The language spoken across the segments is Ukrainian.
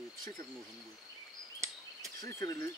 будет. Шифер нужен будет. Шифер или,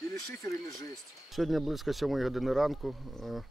или шифер, или жесть. Сьогодні близько 7 години ранку е,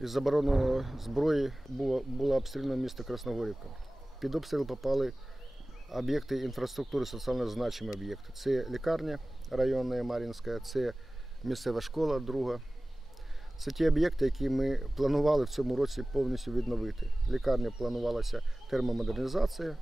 із забороненої зброї було, було обстріляно місто Красногорівка. Під обстріл попали об'єкти інфраструктури соціально значимі об'єкти. Це лікарня районна Мар'їнська, це місцева школа друга. Це ті об'єкти, які ми планували в цьому році повністю відновити. Лікарня планувалася термомодернізація,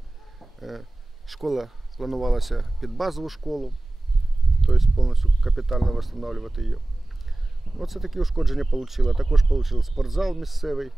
е, школа планувалася під базову школу, тобто повністю капітально встановлювати її. Оце такі ушкодження отримали. Також отримали спортзал місцевий.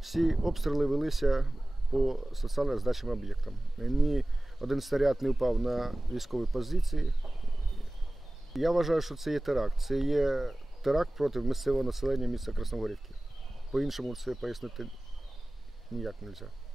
Всі обстріли велися по соціально значимим об'єктам. Ні один снаряд не впав на військові позиції. Я вважаю, що це є теракт. Це є теракт проти місцевого населення міста Красногорівки. По-іншому це пояснити ніяк не можна.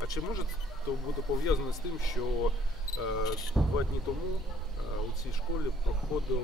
А чи може то бути пов'язано з тим, що е, два дні тому е, у цій школі проходив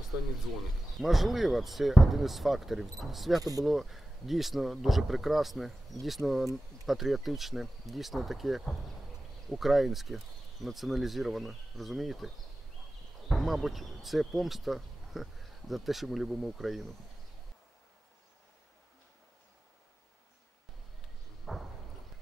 останній дзвоник? Можливо, це один із факторів. Свято було дійсно дуже прекрасне, дійсно патріотичне, дійсно таке українське, націоналізоване. Розумієте? Мабуть, це помста за те, що ми любимо Україну.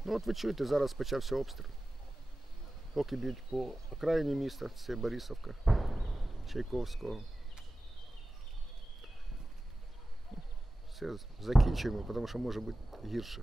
Ну от ви чуєте, зараз почався обстріл. Поки б'ють по окраїні міста, це Борисовка, Чайковського. Все, закінчуємо, тому що може бути гірше.